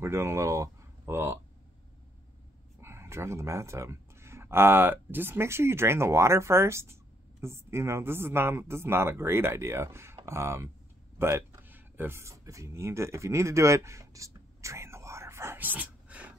we're doing a little, a little drunk in the bathtub. Uh, just make sure you drain the water first. This, you know, this is not this is not a great idea. Um, but if if you need to if you need to do it, just drain the water first.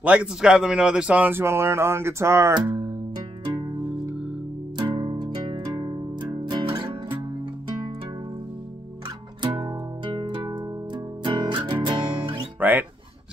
like and subscribe. Let me know other songs you want to learn on guitar.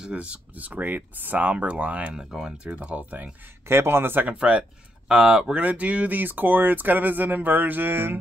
This, this great somber line going through the whole thing. Capo on the second fret. Uh, we're gonna do these chords kind of as an inversion.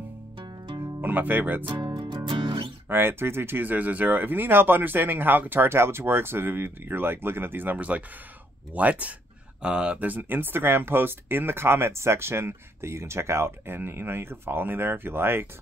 One of my favorites. All right, 332000. If you need help understanding how guitar tablature works, or if you're like looking at these numbers like, what? Uh, there's an Instagram post in the comments section that you can check out. And, you know, you can follow me there if you like.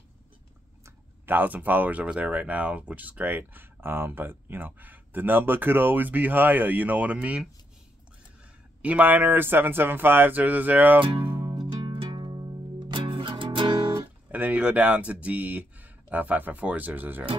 Thousand followers over there right now, which is great. Um, but, you know, the number could always be higher, you know what I mean? E minor 77500. And then you go down to D uh, 554000.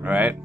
Right?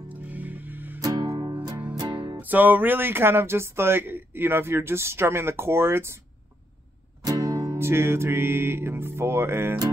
So really kind of just like, you know, if you're just strumming the chords, two, three, and four, and,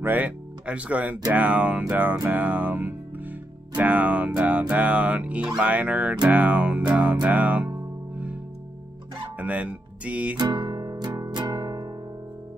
right? I'm just going down, down, down, down, down, down, E minor, down, down, down, and then D,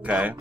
okay?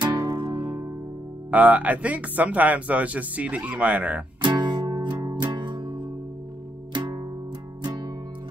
Uh, I think sometimes though it's just C to E minor.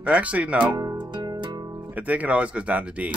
Actually, no. I think it always goes down to D.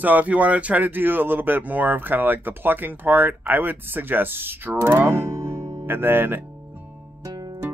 So if you want to try to do a little bit more of kind of like the plucking part, I would suggest strum and then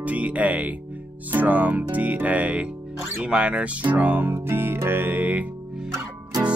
D A, strum D A, E minor, strum D A,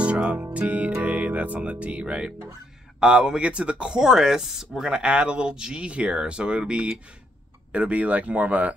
strum D A. That's on the D, right? Uh, when we get to the chorus, we're gonna add a little G here, so it'll be it'll be like more of a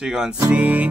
so you're going C,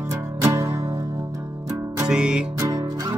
C,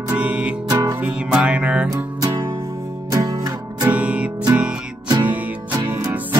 D, E minor, D, D, G, G, C.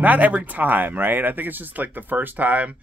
Not every time, right? I think it's just like the first time.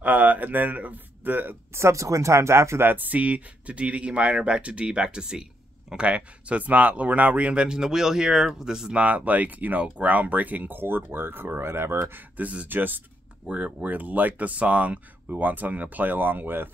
Uh, and then the subsequent times after that, C to D to E minor, back to D, back to C. Okay, so it's not we're not reinventing the wheel here. This is not like you know groundbreaking chord work or whatever. This is just we're we're like the song. We want something to play along with.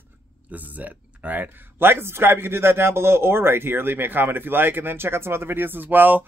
This is it. All right, like and subscribe. You can do that down below or right here. Leave me a comment if you like, and then check out some other videos as well.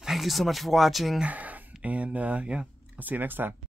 Thank you so much for watching, and uh, yeah, I'll see you next time.